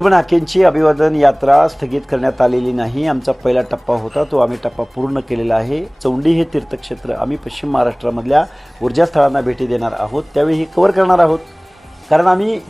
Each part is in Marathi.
पण हाकेंची अभिवादन यात्रा स्थगित करण्यात आलेली नाही. आमचा पहिला टप्पा होता. तो आम्ही टप्पा पूर्ण केलेला आहे. चौंडी हे तीर्थक्षेत्र आम्ही पश्चिम महाराष्ट्रामधल्या ऊर्जास्थळांना भेटी देणार आहोत. त्यावेळी हे कवर करणार आहोत. कारण आम्ही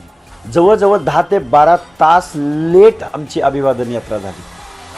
जवळजवळ दहा ते बारा तास लेट आमची अभिवादन यात्रा झाली.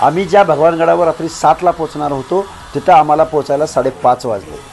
आम्ही ज्या भगवानगडावर रात्री सातला पोचणार होतो तिथं आम्हाला पोचायला साडेपाच वाजले.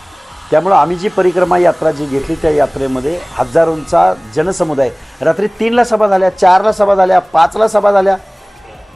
त्यामुळं आम्ही जी परिक्रमा यात्रा जी घेतली त्या यात्रेमध्ये हजारोंचा जनसमुदाय. रात्री तीनला सभा झाल्या चारला सभा झाल्या पाचला सभा झाल्या.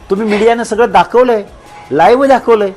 तुम्ही मीडियानं सगळं दाखवलं आहे लाईव्ह दाखवलं आहे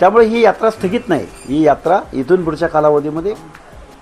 त्यामुळे ही यात्रा स्थगित नाही. ही यात्रा इथून पुढच्या कालावधीमध्ये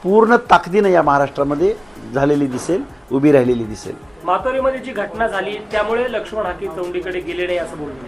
पूर्ण ताकदीनं या महाराष्ट्रामध्ये झालेली दिसेल उभी राहिलेली दिसेल. मातोरीमध्ये जी घटना झाली त्यामुळे लक्ष्मण हाकी चौंडीकडे गेले नाही असं बोलतो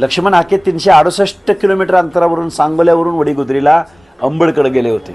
लक्ष्मण हाके तीनशे अडुसष्ट किलोमीटर अंतरावरून सांगोल्यावरून वडीगुद्रीला अंबडकडे गेले होते.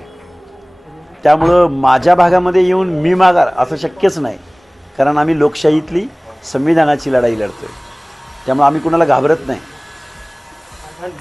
त्यामुळं माझ्या भागामध्ये येऊन मी माघार असं शक्यच नाही. कारण आम्ही लोकशाहीतली संविधानाची लढाई लढतोय. त्यामुळे आम्ही कुणाला घाबरत नाही.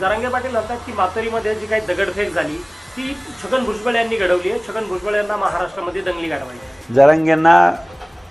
जरांगे पाटील म्हणतात की मातोरीमध्ये जी काही दगडफेक झाली ती छगन भुजबळ यांनी घडवली आहे. छगन भुजबळ यांना महाराष्ट्रामध्ये दंगली गाडवायची जरांगेंना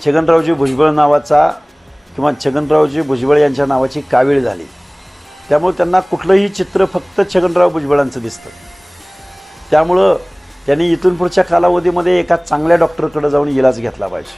छगनरावजी भुजबळ नावाचा किंवा छगनरावजी भुजबळ यांच्या नावाची कावीळ झाली. त्यामुळे त्यांना कुठलंही चित्र फक्त छगनराव भुजबळांचं दिसतं. त्यामुळं त्यांनी इथून पुढच्या कालावधीमध्ये एका चांगल्या डॉक्टरकडे जाऊन इलाज घेतला पाहिजे.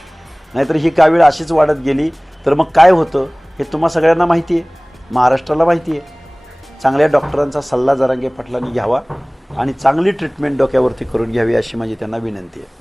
नाहीतर ही कावीळ अशीच वाढत गेली तर मग काय होतं हे तुम्हा सगळ्यांना माहिती आहे. महाराष्ट्राला माहिती आहे. चांगल्या डॉक्टरांचा सल्ला जरांगे पाटलांनी घ्यावा आणि चांगली ट्रीटमेंट डोक्यावरती करून घ्यावी अशी माझी त्यांना विनंती आहे.